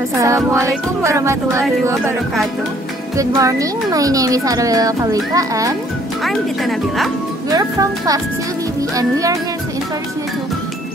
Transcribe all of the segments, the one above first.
Assalamualaikum warahmatullahi wabarakatuh. Good morning, my name is Arabella Kalika and I'm Dita Nabila. we're from class 2BB and we are here to introduce you to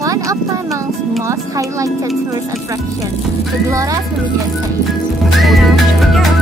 one of Palembang's most highlighted tourist attractions, the Gelora Sriwijaya Stadium.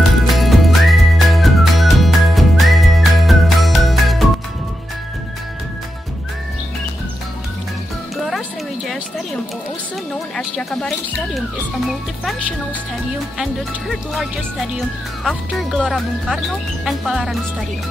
Stadium, or also known as Jakabaring Stadium, is a multifunctional stadium and the third largest stadium after Gelora Bung Karno and Palaran Stadium.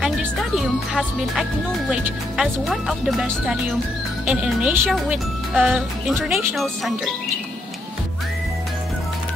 And the stadium has been acknowledged as one of the best stadium in Indonesia with uh, international standard.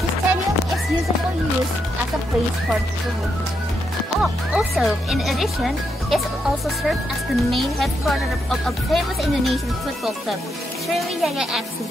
The stadium is usually used as a place for football. Oh, also, in addition, it also serves as the main headquarters of a famous Indonesian football club, Sriwijaya FC.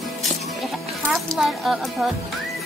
It has land of about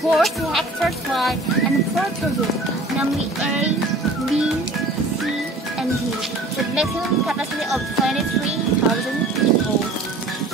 40 hectares wide and four phases, namely A, B, C, and D, with maximum capacity of 23,000 people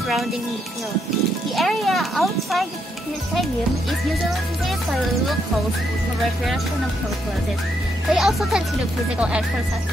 surrounding the field. The area outside the stadium is usually visited by locals for recreational purposes. They also tend to do physical exercise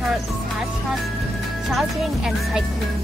such as jogging and cycling.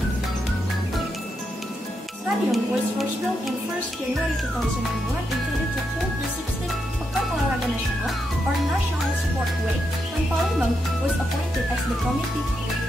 Stadium was first built in 1st January 2001 intended to hold the 16th Pekan Olahraga Nasional or National Sport Week when Palembang was appointed as the committee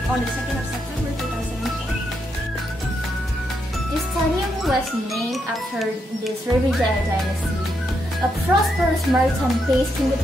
on the 2nd of September 2004. The stadium was named after the Sriwijaya dynasty, a prosperous maritime-based kingdom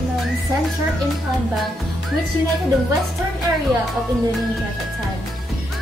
centered in Palembang, which united the western area of Indonesia at the time.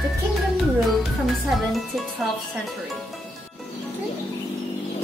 The kingdom ruled from 7th to 12th century.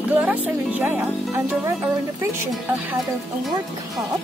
Gelora Sriwijaya underwent a renovation ahead of a World Cup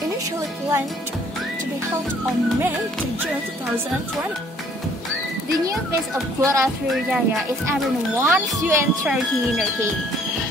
initially planned to be held on May to June 2020. The new face of Gelora Sriwijaya is you enter the inner gate.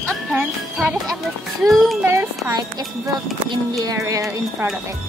A fence that is at least two meters high is built in the area in front of it.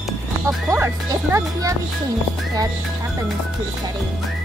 Of course, it's not the only thing that happens to the stadium.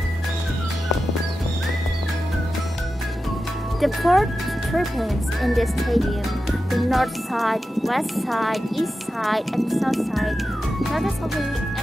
The four tribunes in the stadium, the north side, west side, east side, and south side, noticeably experience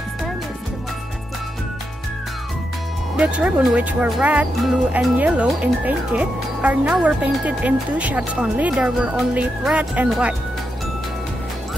The tribune, which were red, blue, and yellow in painted, are now were painted in two shades only. There were only red and white.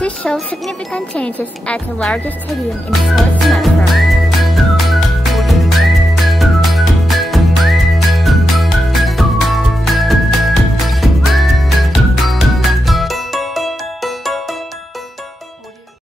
This shows significant changes at the largest stadium in South Sumatra.